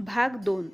भाग दोन.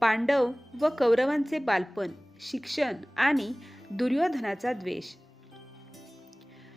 पांडव व कौरवांचे बालपण शिक्षण आणि दुर्योधनाचा द्वेष.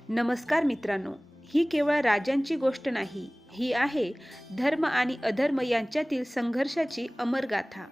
नमस्कार मित्रांनो ही केवळ राजांची गोष्ट नाही ही आहे धर्म आणि अधर्म यांच्यातील संघर्षाची अमरगाथा.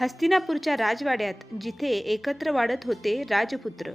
हस्तिनापूरच्या राजवाड्यात जिथे एकत्र वाढत होते राजपुत्र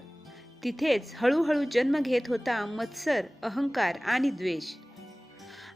तिथेच हळूहळू जन्म घेत होता मत्सर अहंकार आणि द्वेष.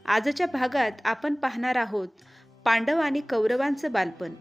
आजच्या भागात आपण पाहणार आहोत पांडव आणि कौरवांचं बालपण.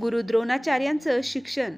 गुरु द्रोणाचार्यांचं शिक्षण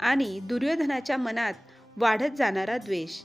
आणि दुर्योधनाच्या मनात वाढत जाणारा द्वेष.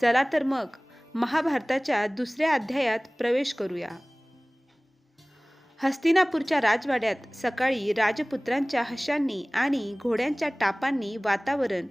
चला तर मग महाभारताच्या दुसऱ्या अध्यायात प्रवेश करूया. हस्तिनापूरच्या राजवाड्यात सकाळी राजपुत्रांच्या हशांनी आणि घोड्यांच्या टापांनी वातावरण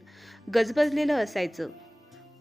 गजबजलेलं असायचं.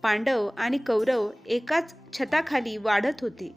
पांडव आणि कौरव एकाच छताखाली वाढत होते.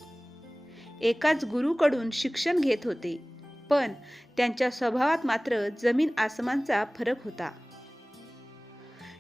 एकाच गुरुकडून शिक्षण घेत होते पण त्यांच्या स्वभावात मात्र जमीन आसमानचा फरक होता.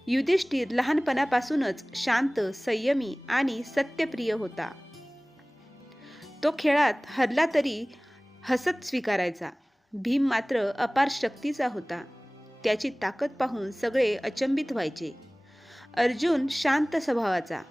युधिष्ठिर लहानपणापासूनच शांत संयमी आणि सत्यप्रिय होता. तो खेळात हरला तरी हसत स्वीकारायचा. भीम मात्र अपार शक्तीचा होता. त्याची ताकद पाहून सगळे अचंबित व्हायचे. अर्जुन शांत स्वभावाचा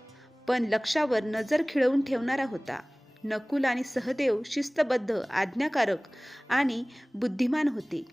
पण लक्षावर नजर खिळवून ठेवणारा होता. नकुल आणि सहदेव शिस्तबद्ध आज्ञाकारक आणि बुद्धिमान होते.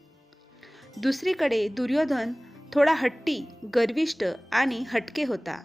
दुसरीकडे दुर्योधन थोडा हट्टी गर्विष्ट आणि हटके होता.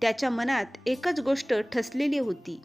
त्याच्या मनात एकच गोष्ट ठसलेली होती.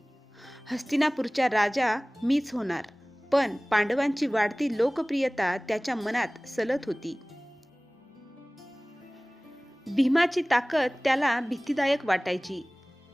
हस्तिनापूरच्या राजा मीच होणार पण पांडवांची वाढती लोकप्रियता त्याच्या मनात सलत होती. भीमाची ताकद त्याला भीतीदायक वाटायची.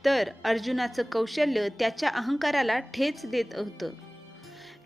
तर अर्जुनाचं कौशल्य त्याच्या अहंकाराला ठेच देत होतं.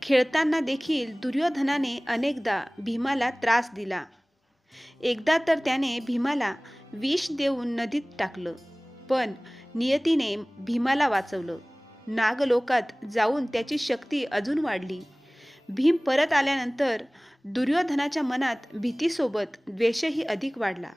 खेळताना देखील दुर्योधनाने अनेकदा भीमाला त्रास दिला. एकदा तर त्याने भीमाला विष देऊन नदीत टाकलं पण नियतीने भीमाला वाचवलं. नागलोकात जाऊन त्याची शक्ती अजून वाढली. भीम परत आल्यानंतर दुर्योधनाच्या मनात भीतीसोबत द्वेषही अधिक वाढला.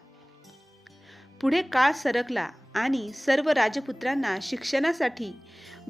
पुढे काळ सरकला आणि सर्व राजपुत्रांना शिक्षणासाठी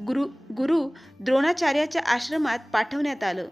गुरु गुरु द्रोणाचार्याच्या आश्रमात पाठवण्यात आलं.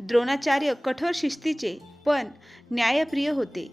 द्रोणाचार्य कठोर शिस्तीचे पण न्यायप्रिय होते.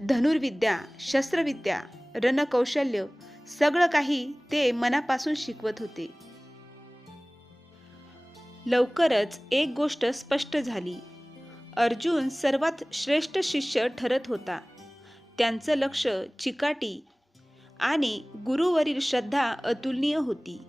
धनुर्विद्या शस्त्रविद्या रणकौशल्य सगळं काही ते मनापासून शिकवत होते. लवकरच एक गोष्ट स्पष्ट झाली. अर्जुन सर्वात श्रेष्ठ शिष्य ठरत होता. त्यांचं लक्ष चिकाटी आणि गुरुवरील श्रद्धा अतुलनीय होती.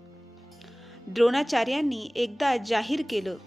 द्रोणाचार्यांनी एकदा जाहीर केलं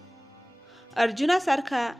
अर्जुनासारखा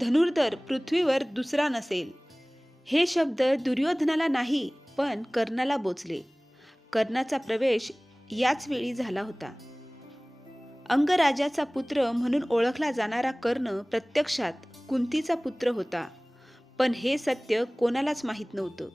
धनुर्धर पृथ्वीवर दुसरा नसेल. हे शब्द दुर्योधनाला नाही पण कर्णाला बोचले. कर्णाचा प्रवेश याच वेळी झाला होता. अंगराजाचा पुत्र म्हणून ओळखला जाणारा कर्ण प्रत्यक्षात कुंतीचा पुत्र होता. पण हे सत्य कोणालाच माहीत नव्हतं.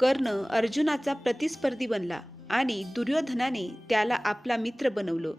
कर्ण अर्जुनाचा प्रतिस्पर्धी बनला आणि दुर्योधनाने त्याला आपला मित्र बनवलं.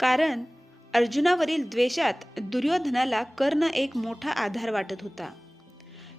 कारण अर्जुनावरील द्वेषात दुर्योधनाला कर्ण एक मोठा आधार वाटत होता.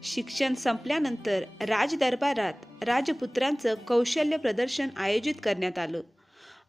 शिक्षण संपल्यानंतर राजदरबारात राजपुत्रांचं कौशल्य प्रदर्शन आयोजित करण्यात आलं.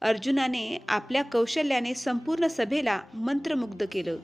अर्जुनाने आपल्या कौशल्याने संपूर्ण सभेला मंत्रमुग्ध केलं.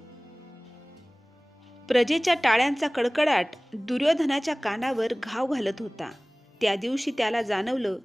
प्रजेच्या टाळ्यांचा कडकडाट दुर्योधनाच्या कानावर घाव घालत होता. त्या दिवशी त्याला जाणवलं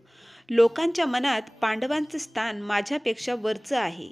लोकांच्या मनात पांडवांचं स्थान माझ्यापेक्षा वरचं आहे.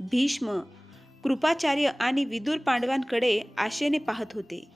भीष्म कृपाचार्य आणि विदुर पांडवांकडे आशेने पाहत होते.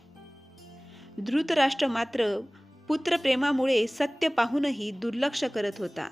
धृतराष्ट्र मात्र पुत्रप्रेमामुळे सत्य पाहूनही दुर्लक्ष करत होता.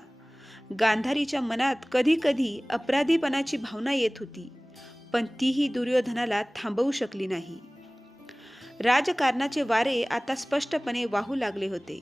गांधारीच्या मनात कधीकधी अपराधीपणाची भावना येत होती पण तीही दुर्योधनाला थांबवू शकली नाही. राजकारणाचे वारे आता स्पष्टपणे वाहू लागले होते.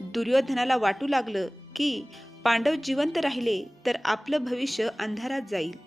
दुर्योधनाला वाटू लागलं की पांडव जिवंत राहिले तर आपलं भविष्य अंधारात जाईल.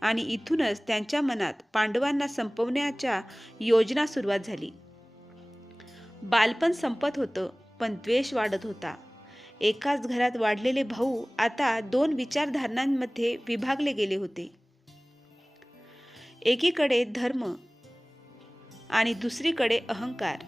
आणि इथूनच त्यांच्या मनात पांडवांना संपवण्याच्या योजना सुरुवात झाली. बालपण संपत होतं पण द्वेष वाढत होता. एकाच घरात वाढलेले भाऊ आता दोन विचारधारणांमध्ये विभागले गेले होते. एकीकडे धर्म आणि दुसरीकडे अहंकार.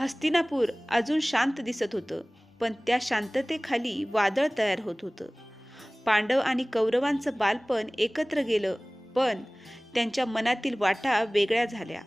हस्तिनापूर अजून शांत दिसत होतं पण त्या शांततेखाली वादळ तयार होत होतं. पांडव आणि कौरवांचं बालपण एकत्र गेलं पण त्यांच्या मनातील वाटा वेगळ्या झाल्या.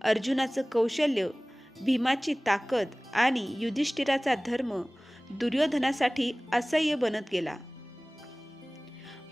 अर्जुनाचं कौशल्य भीमाची ताकद आणि युधिष्ठिराचा धर्म दुर्योधनासाठी असह्य बनत गेला.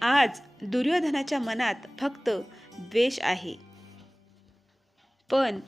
आज दुर्योधनाच्या मनात फक्त द्वेष आहे. पण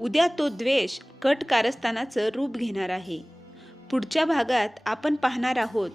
उद्या तो द्वेष कट कारस्थानाचं रूप घेणार आहे. पुढच्या भागात आपण पाहणार आहोत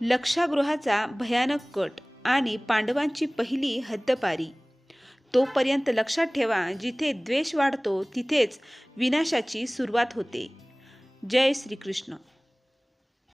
लक्षागृहाचा भयानक कट आणि पांडवांची पहिली हद्दपारी. तोपर्यंत लक्षात ठेवा जिथे द्वेष वाढतो तिथेच विनाशाची सुरुवात होते. जय श्रीकृष्ण.